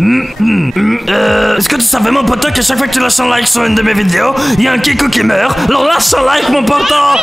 Euh, Est-ce que tu savais, mon pote, que chaque fois que tu lâches un like sur une de mes vidéos, il y a un Kiko qui meurt? Alors lâche un like, mon pote Oh,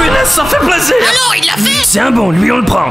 punaise, ça fait plaisir! Alors, il l'a fait! Tiens, bon, lui, on le prend.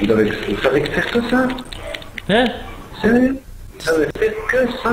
Vous avez, vous savez faire que ça? Hein? Sérieux? Vous savez faire que ça?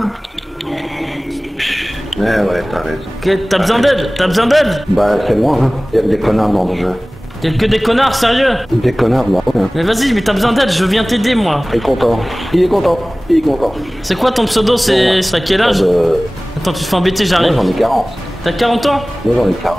Ouais, ouais, t'as raison. Que- T'as besoin d'aide? T'as besoin d'aide? Bah, c'est moi, hein. Il y a des connards dans le jeu. T'es que des connards, sérieux Des connards, là. Ouais. Mais vas-y, mais t'as besoin d'aide, je viens t'aider, moi. Il est content. Il est content. Il est content. C'est quoi ton pseudo C'est à quel âge Euh, Attends, tu te fais embêter, moi, j'arrive. j'en ai 40. T'as 40 ans Moi, j'en ai 40.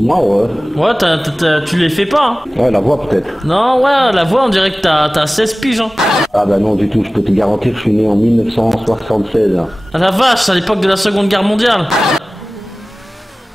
Moi, ouais. Ouais, t'as- tu les fais pas. hein. Ouais, la voix, peut-être. Non, ouais, la voix, on dirait que t'as t'as 16 piges. Hein. Ah, bah non, du tout. Je peux te garantir, je suis né en 1976. Ah la vache, à l'époque de la Seconde Guerre mondiale.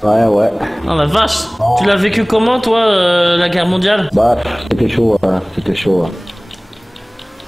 Ouais, ouais. Ah la vache. Tu l'as vécu comment, toi, euh, la guerre mondiale? Bah, c'était chaud, hein. C'était chaud. hein.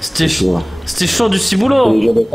C'était chaud. hein. C'était chaud du Tous ciboulot. les jours de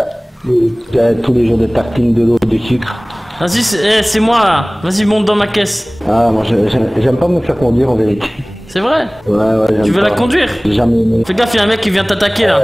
Ouais, tous les jours de tartines de l'eau, du sucre. Vas-y, c'est eh, c'est moi là. Vas-y, monte dans ma caisse. Ah, moi, j'ai- j'aime pas me faire conduire, en vérité. C'est vrai? Ouais, ouais, j'aime Tu veux la conduire? Jamais aimé. Fais gaffe, y'a un mec qui vient t'attaquer là.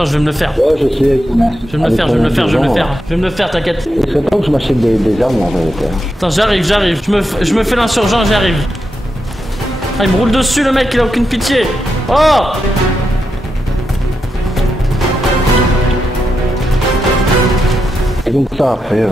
Attends, je vais me le faire. Ouais, je sais. Je vais me le faire, je vais me le faire, je vais me le faire. Je vais me le faire, t'inquiète. Serait temps que je m'achète des, des armes, en vérité. Attends, j'arrive, j'arrive. Je me, je me fais l'insurgent, j'arrive. Ah, il me roule dessus, le mec, il a aucune pitié. Oh Et donc, ça, après, euh,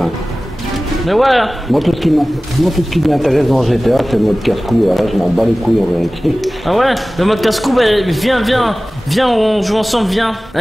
Mais ouais moi, tout ce qui m'in- moi, tout ce qui m'intéresse dans GTA, c'est le mode casse-cou. Là, je m'en bats les couilles, en vérité. Ah ouais Le mode casse-cou, bah, viens, viens. Viens, on joue ensemble, viens. Eh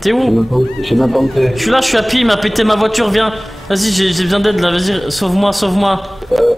T'es où je sais même pas où t'es. Je suis là, je suis à pied, il m'a pété ma voiture, viens. Vas-y, j'ai besoin d'aide là, vas-y, sauve-moi, sauve-moi.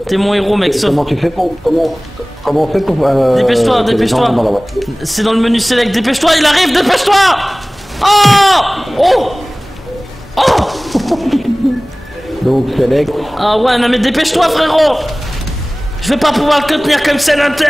T'es mon héros, mec, sauve. Comment tu fais pour... Comment, comment on fait pour... euh, Dépêche-toi, dépêche-toi. C'est dans le menu select, dépêche-toi, il arrive, dépêche-toi Oh Oh Oh Donc, select. Ah ouais, non mais dépêche-toi, frérot Je vais pas pouvoir le contenir comme c'est l'inter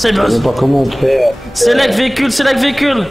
C'est Je sais bon. pas comment on fait. euh, Select véhicule, véhicule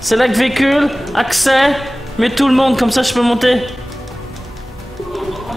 Select véhicule, accès, mets tout le monde, comme ça je peux monter.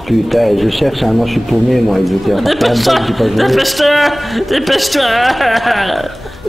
Putain, je cherche, hein, moi je suis paumé, moi. Dépêche-toi. Dépêche-toi Dépêche-toi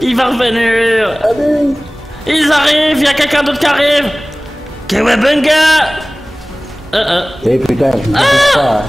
Il va revenir Allez Ils arrivent, il y a quelqu'un d'autre qui arrive Kawabunga euh, euh. Eh putain, je arrive pas.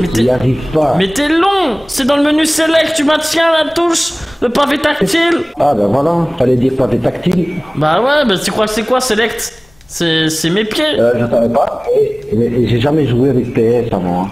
Mais t'es- n'y arrive pas. Mais t'es long C'est dans le menu select, tu maintiens la touche, le pavé tactile Ah ben voilà, fallait dire pavé tactile. Bah ouais, bah tu crois que c'est quoi select? C'est c'est mes pieds Euh, je savais pas. J'ai jamais joué avec PS avant. hein.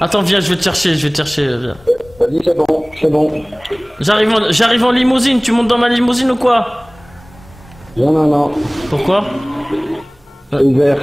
Attends, viens, je vais te chercher, je vais te chercher, viens. Vas-y, c'est bon, c'est bon. J'arrive en, j'arrive en limousine, tu montes dans ma limousine ou quoi? Non, non, non, Pourquoi? C'est ouvert.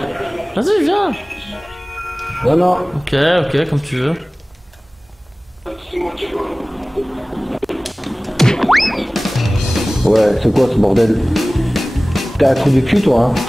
Vas-y, viens Non, non, Ok, ok, comme tu veux. ouais, c'est quoi ce bordel? T'as un trou du cul, toi, hein?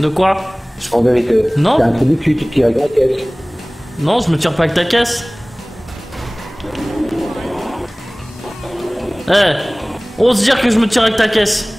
De quoi? En vérité. Non. T'as un trou du cul, tu tires avec la caisse. Non, je me tire pas avec ta caisse. Eh, ose dire que je me tire avec ta caisse.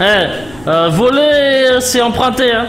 Eh, euh, voler, euh, c'est emprunter, hein.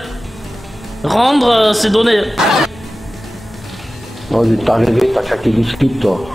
Rendre, euh, c'est donner. Oh, t'as rêvé, t'as craqué du slip, toi.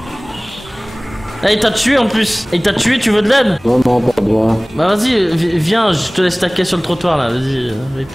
Eh, il t'a tué en plus. Il t'a tué, tu veux de l'aide Non, non, pas besoin. Bah vas-y, vi- viens, je te laisse ta caisse sur le trottoir là, vas-y. euh, vite.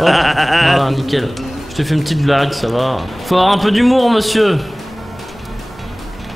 Oh, voilà, nickel. Je te fais une petite blague, ça va. Faut avoir un peu d'humour, monsieur.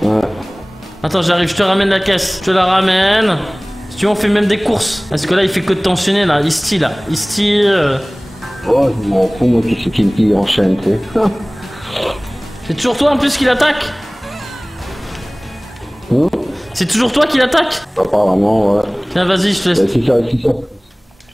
Ouais. Attends, j'arrive, je te ramène la caisse. Je te la ramène. Si tu veux, on fait même des courses. Parce que là, il fait que de t'enchaîner, là. Isti, là. Isti. euh, Oh, je m'en fous, moi, qui c'est qui enchaîne, tu sais. C'est toujours toi en plus qui l'attaque Hein C'est toujours toi qui l'attaque Apparemment, ouais. Tiens, vas-y, je te laisse. Euh, si ça, si ça,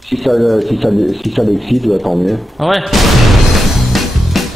si ça, si ça, si ça l'excite, ouais, tant mieux. Ah ouais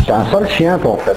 C'est un sale chien, toi, en fait.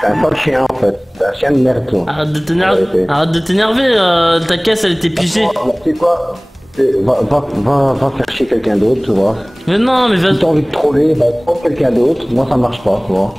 C'est un sale chien, en fait. C'est un chien de merde, toi. Arrête de t'énerver. Ouais, ok. Arrête de t'énerver. euh, ta caisse, elle était pigée. Quoi? Va, va, va, va faire chier quelqu'un d'autre, tu vois. Mais non, mais Si vas-y. t'as envie de troller, bah, prends quelqu'un d'autre. Moi, ça marche pas, tu vois.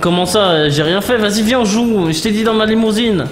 Comment ça J'ai rien fait. Vas-y, viens, on joue. Je t'ai dit dans ma limousine.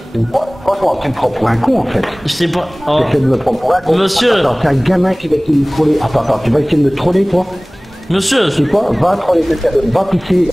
Franchement, tu me prends pour un con, en fait. Je sais pas. Oh. De me prendre pour un con. Monsieur. Attends, c'est un gamin qui va essayer de me troller. Attends, attends, tu vas essayer de me troller, toi Monsieur, Tu sais quoi Va troller quelqu'un d'autre. Va pisser.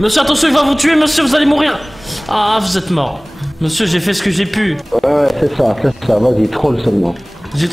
monsieur, attention, il va vous tuer, monsieur, vous allez mourir. Ah, vous êtes mort. Monsieur, j'ai fait ce que j'ai pu. Ouais, ouais, c'est ça, c'est ça. Vas-y, troll seulement. J'ai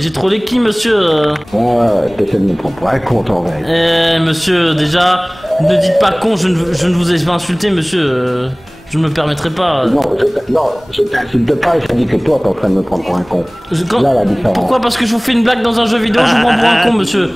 j'ai trollé qui, monsieur euh Ouais, t'essaies de me prendre pour un con, en vrai. Eh, monsieur, déjà, ne dites pas con, je ne, je ne vous ai pas insulté, monsieur. euh, je ne me permettrai pas. Non, je, non, je t'insulte pas, je dis que toi, t'es en train de me prendre pour un con. Je- quand- Là, la différence. Pourquoi? Parce que je vous fais une blague dans un jeu vidéo, je vous prends pour un con, monsieur.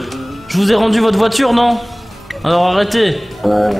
Je vous ai rendu votre voiture, non? Alors arrêtez. Ouais.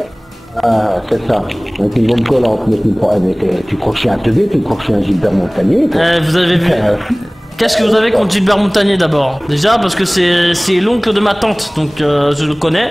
Ah, c'est ça. Donc une bonne collante, mais tu t'es- tu crois que je suis un teubé, tu crois que je suis un Gilbert Montagnier, toi. Eh, vous avez vu. Euh, Qu'est-ce que vous avez contre Gilbert Montagnier d'abord? Déjà, parce que c'est l'oncle de ma tante, donc euh, je le connais.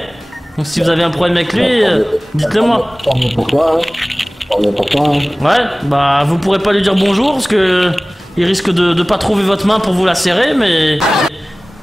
Donc si vous avez un problème avec lui, euh, dites-le moi. Pour toi, hein. Pour toi, hein. Ouais, bah vous pourrez pas lui dire bonjour parce que il risque de, de pas trouver votre main pour vous la serrer, mais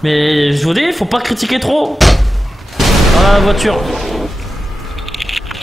mais je vous dis, faut pas critiquer trop. Voilà la voiture.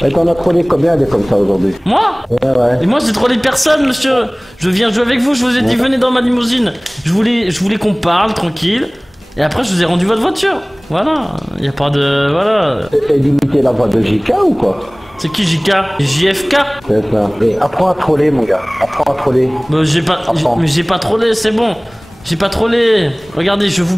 Et t'en as trollé combien des comme ça aujourd'hui Moi Ouais, ouais. Et moi j'ai trollé personne, monsieur. Je viens jouer avec vous. Je vous ai dit venez dans ma limousine. Je voulais, je voulais qu'on parle tranquille. Et après je vous ai rendu votre voiture. Voilà. Il y a pas de voilà. T'essayes d'imiter la voix de JK ou quoi C'est qui JK JFK C'est ça. Et apprends à troller, mon gars. Apprends à troller. Bah, j'ai pas, mais j'ai pas trollé, c'est bon. J'ai pas trollé. Regardez, je vous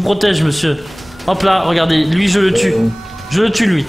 protège, monsieur. Hop là, regardez, lui je le tue. Je le tue lui.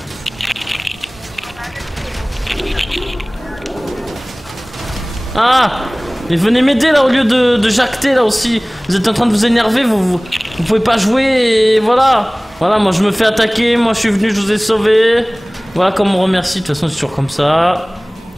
Ah Mais venez m'aider là au lieu de, de jacter là aussi. Vous êtes en train de vous énerver, vous, vous, vous pouvez pas jouer et voilà. Voilà, moi je me fais attaquer, moi je suis venu, je vous ai sauvé. Voilà comme on remercie, de toute façon c'est toujours comme ça.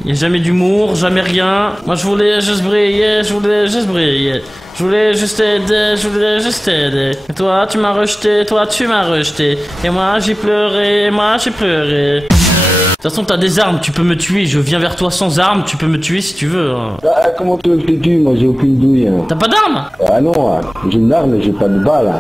Il n'y a jamais d'humour, jamais rien. Moi je voulais juste briller, je voulais juste briller. Je voulais juste aider, je voulais juste aider. Et toi tu m'as rejeté, toi tu m'as rejeté. Et moi j'ai pleuré, moi j'ai pleuré. De toute façon t'as des armes, tu peux me tuer. Je viens vers toi sans armes, tu peux me tuer si tu veux. hein. Ah, comment tu veux que je te tue Moi, j'ai aucune douille. hein. T'as pas d'armes? Ah non, hein. j'ai une arme, mais j'ai pas de balle. hein.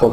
Ça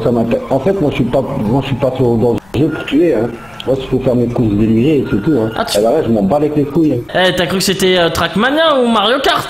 En fait, moi, je suis pas, moi, je suis pas sur le danger pour tuer. Hein. Moi, il faut faire mes courses délirées, c'est tout. Hein. Ah, tu- là, je m'en bats avec les couilles. Eh, t'as cru que c'était euh, Trackmania ou Mario Kart?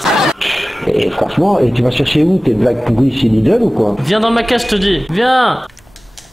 Et franchement, et tu vas chercher où Tes blagues pourries chez Lidl ou quoi? Viens dans ma cage, je te dis. Viens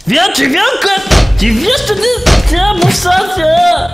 Viens, tu viens quoi Tu viens, je te dis Tiens, bon ça, tiens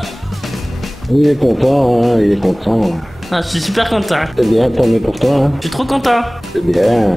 Il est content, hein, il est content. Ah, je suis super content. C'est bien, tant mieux pour toi. Hein. Je suis trop content. C'est bien.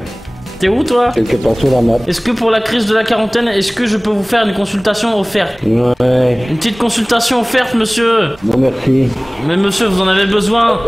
T'es où, toi? Quelque part sur la map. Est-ce que pour la crise de la quarantaine, est-ce que je peux vous faire une consultation offerte? Ouais, Une petite consultation offerte, monsieur non merci. Mais monsieur, vous en avez besoin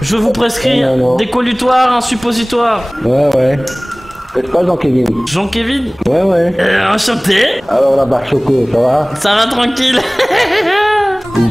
Je vous prescris Non, non, non. des collutoires, un suppositoire. Ouais, ouais. C'est pas Jean-Kévin Jean-Kévin Ouais, ouais. euh, Enchanté Alors la barre choco, ça va Ça va tranquille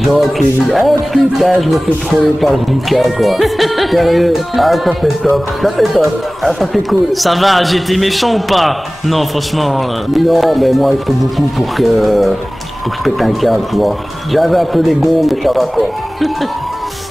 Jean-Kévin. Ah putain, je me fais troller par Zika, quoi. Sérieux Ah, ça fait top. Ça fait top. Ah, ça fait cool. Ça va, été méchant ou pas? Non, franchement... euh, Non, mais moi, il faut beaucoup pour que, pour que je pète un câble, tu vois. J'avais un peu les gonds, mais ça va, quoi.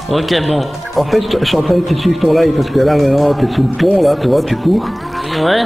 Ok, bon. En fait, je suis en train de te suivre ton live parce que là, maintenant, t'es sous le pont, là, tu vois, tu cours. Ouais.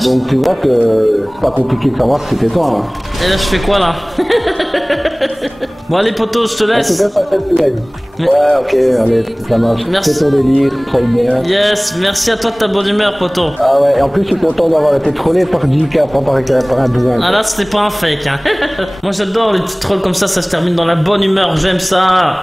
Donc, tu vois que c'est pas compliqué de savoir que c'était toi, hein. Et là, je fais quoi, là? Bon, allez, poteau, je te En tout laisse. cas, ça fait le live. Ouais, ok, allez, ça marche. Merci. Fais ton délire, troll bien. Yes, merci à toi de ta bonne humeur, poteau. Ah ouais, et en plus, je suis content d'avoir été trollé par JK, pas par, par un bourrin. Ah là, c'était pas un fake, hein. Moi, j'adore les petits trolls comme ça, ça se termine dans la bonne humeur, j'aime ça.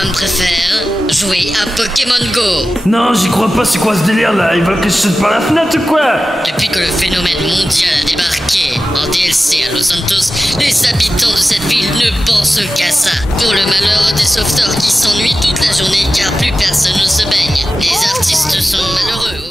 fans préfèrent jouer à Pokémon Go. Non, j'y crois pas, c'est quoi ce délire là? Ils veulent que je saute par la fenêtre ou quoi? Depuis que le phénomène mondial a débarqué en DLC à Los Santos, les habitants de cette ville ne pensent qu'à ça. Pour le malheur des sauveteurs qui s'ennuient toute la journée car plus personne ne se baigne. Les artistes sont malheureux